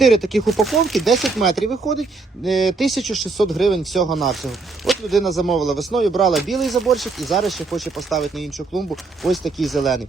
4 таких упаковки, 10 метрів виходить, е, 1600 гривень всього навсього. От людина замовила весною, брала білий заборчик і зараз ще хоче поставити на іншу клумбу ось такий зелений.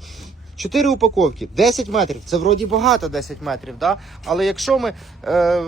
Чотири упаковки, 10 метрів. Це вроді багато 10 метрів, да? але якщо ми е,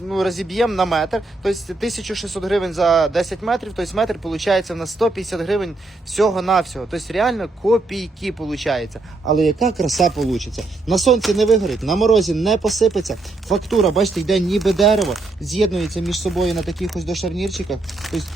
ну, розіб'ємо на метр, то есть 1600 гривень за 10 метрів, тобто метр виходить на 150 гривень всього-навсього. Тобто реально копійки виходить. Але яка краса вийде? На сонці не вигорить, на морозі не посипеться. Фактура, бачите, йде ніби дерево, з'єднується між собою на таких ось дошарнірчиках. Тобто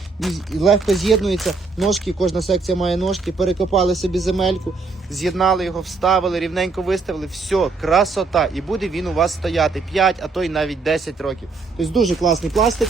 легко з'єднується. Ножки, кожна секція має ножки, перекопали собі земельку, з'єднали його, вставили, рівненько виставили. Все, красота. І буде він у вас стояти 5, а то й навіть 10 років. Тобто дуже класний пластик.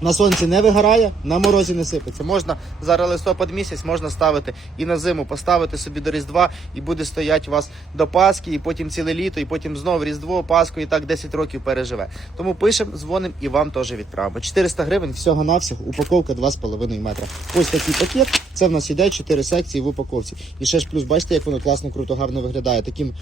На сонці не вигорає, на морозі не сипеться. Можна зараз листопад місяць, можна ставити і на зиму поставити собі до Різдва, і буде стояти у вас до Пасхи, і потім ціле літо, і потім знову Різдво, Пасху, і так 10 років переживе. Тому пишемо, дзвонимо і вам теж відправимо. 400 гривень всього навсього упаковка 2,5 метра. Ось такий пакет. Це в нас іде 4 секції в упаковці. І ще ж плюс, бачите, як воно класно, круто, гарно виглядає. Таким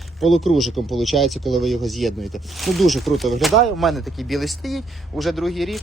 полукружиком виходить, коли ви його з'єднуєте. Ну дуже круто виглядає. У мене такий білий стоїть уже другий рік.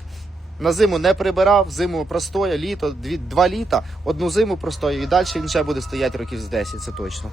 На зиму не прибирав, зиму простоя, літо, дві, два літа, одну зиму простою і далі він ще буде стояти років з 10, це точно.